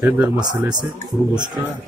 тендер маселеси курулушка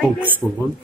конкурс болгон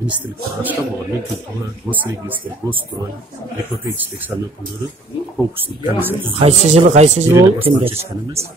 министрликтер ачкан булар мен культура госрегистр госстрой экологический иштердин өкүлдөрү конкурстук комиссия түздү кайсы жылы кайсы жылы болуп тендер чечкен эмес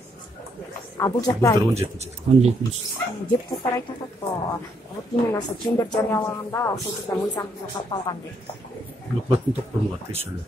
а бул жакта былтыр он жетинчи он жетинчи депутаттар айтып атат го вот именно ошо тендер жарыялаганда ошол жерде мыйзамдуулук катталган деп өкмөттүн токтомуна тиешелүү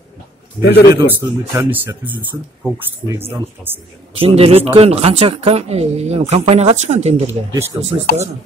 Тендер комиссия түзүлсүн конкурстук негизде аныкталсын деген тендер өткөн канча ком- э, компания катышкан тендерге беш компания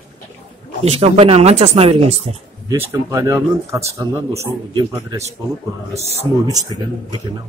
беш компаниянын канчасына бергенсиздер беш компаниянын катышкандан ошол генподрядчик болуп э, сумо үч деген мекеме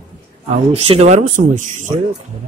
а ушул жерде барбы сумма үч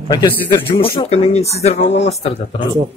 аке сиздер жумуш бүткөндөн кийин сиздер кабыл аласыздар да туурабы жок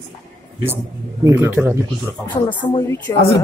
биз Мен культура. культура кабыл ошондо сымой үч азыр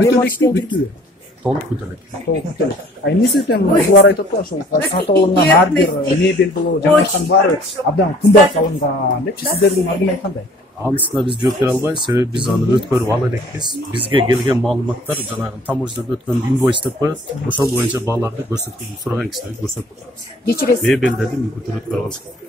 бүттүбү толук бүтө элек а эмне себептен булар айтып атпайбы ошол сатып алынган ар бир мебель болобу жаңылыктын баары абдан кымбат алынган депчи сиздердин аргумент кандай анысына биз жооп бере албайбыз себеби биз аны өткөрүп ала элекпиз бизге келген маалыматтар жанагы таможняда өткөн инвойс деп коет ошол боюнча бааларды көрсөткү сураган кишилерге көрсөтүп атабыз кечиресиз мебелдерди мүмкүн түрдө өткөрүп алышат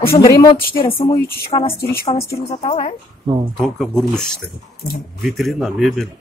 ошондо ремонт иштерин сымой үч ишканасы жер ишканасы жүргүзүп атабы э? Только курулуш иштери. Витрина мебель.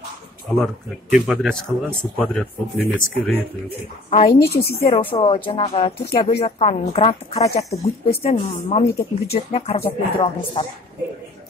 Алар генподрядчик алган субподряд болуп немецкий койгон а эмне үчүн сиздер ошо жанагы түркия бөлүп аткан гранттык каражатты күтпөстөн мамлекеттин бюджетине каражат бөлдүрүп алдыңыздар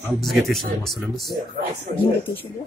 ал бизге тиешелүү маселе эмес. Кимге тиешелүү.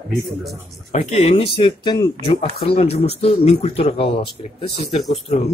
Сураңыздар аке эмне себептен аткарылган жумушту минкультура кабыл алыш керек да? Сиздер госстроя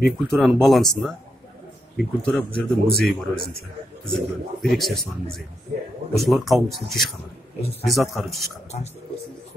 минкультуранын балансында. Минкультура бул жерде музей бар өзүнчө. Түзүлгөн. Дирекциясы бар музей. Ошолор каумчулук ишкана биз аткаруучу ишкана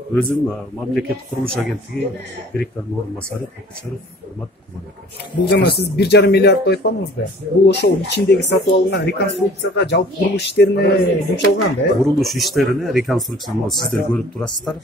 өзүм мамлекеттик курулуш агенттиги директорунун орун басары токучаров урмат кубанбекович бул жана сиз бир жарым миллиард деп айтпадыңызбы бул ошол ичиндеги сатып алынган реконструкцияга жалпы курулуш иштерине жумшалган да э курулуш иштерине реконструкция могу сиздер көрүп турасыздар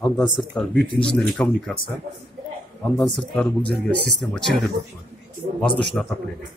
андан сырткары бүт инженерный коммуникация андан сырткары бул жерге система чилдер деп коет воздушное отопление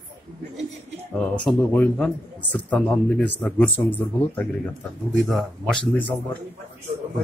ошондой коюлган. Сырттан анын немесин да көрсөңүздөр болот агрегаттарды ылдыйда машинный зал бар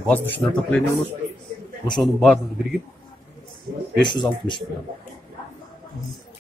воздушное отопление болот. Ошонун баардыгы биригип беш жүз алтымыш миллион.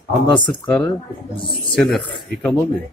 Андан сырткары биз селех экономия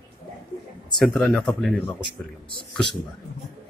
центральный отопление да кошуп бергенбиз кышында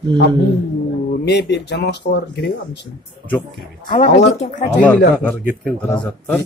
а бул мебель жана башкалар киреби анын ичине жок кирбейт. Аларга Алар- кеткен каражат Алар- аларга кеткен каражаттар.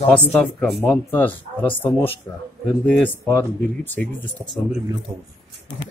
Поставка монтаж растаможка ндс баарын биригип сегиз жүз токсон бир миллион тогуз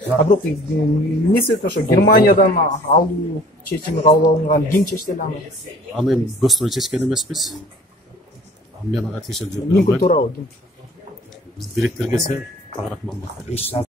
а бирок э, эмне себептен ошо германиядан алуу чечими кабыл алынган ким чечти эле аны аны эми госстрой чечкен эмеспиз мен ага тиешелүү жооп бере албайм минкультурабы ким биз директор келсе тагыраак маалымат беребиз